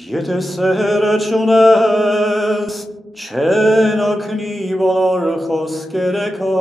Jete serračunės, čia naknybolorchos kereko.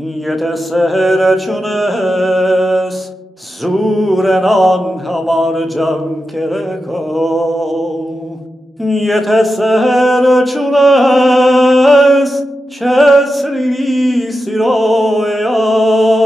Jete serračunės, zūrenan hamarjan kereko. Jete serračunės, čia srivi siroja.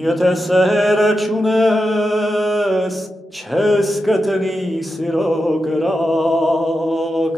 Եթե սերը չունես, չես կտնի սիրո գրակ։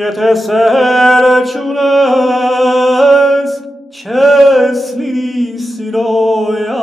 Եթե սերը չունես, չես լինի սիրոյակ։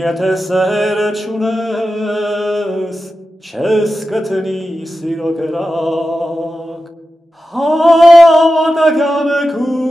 Եթե սերը չունես, չես կտնի սիրո գրակ։ Հավատական եք ում,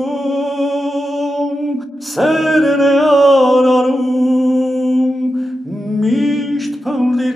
սերը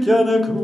pandikyanekum,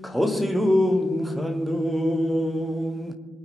Kosirum chandum.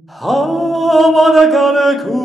Havada gamekum,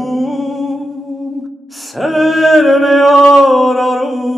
Serene ararum,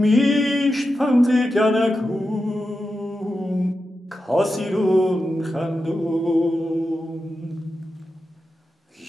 Misht pandikyanekum, Kosirum chandum.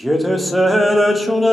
Jete serečunes,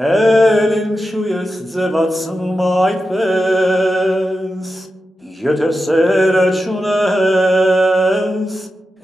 elin šujes dzevac majt pes. Jete serečunes,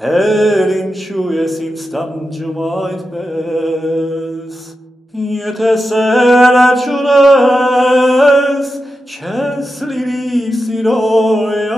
elin šujes instant jumajt pes. Jete serečunes, česlili sirojak.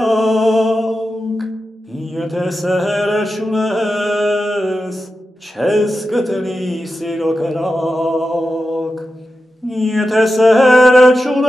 Jete serečunes, Českatni sirokrak. Jete serečunes,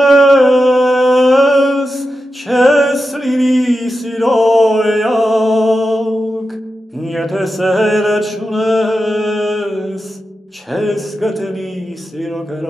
Česlini sirojak. Jete serečunes, Českatni sirokrak.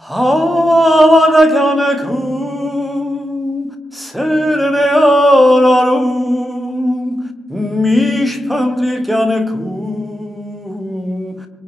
Havada gamekum, Serne ararum,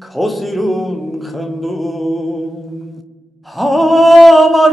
քո սիրուն խնդում համանակյանքում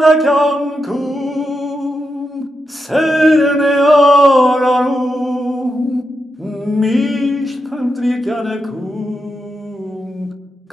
սերն է արարում միշտ փնտրիր կյանքում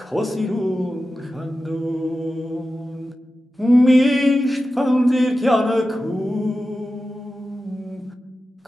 քո սիրուն խնդում միշտ փնտրիր կյանքում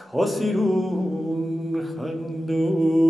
քո սիրուն խնդում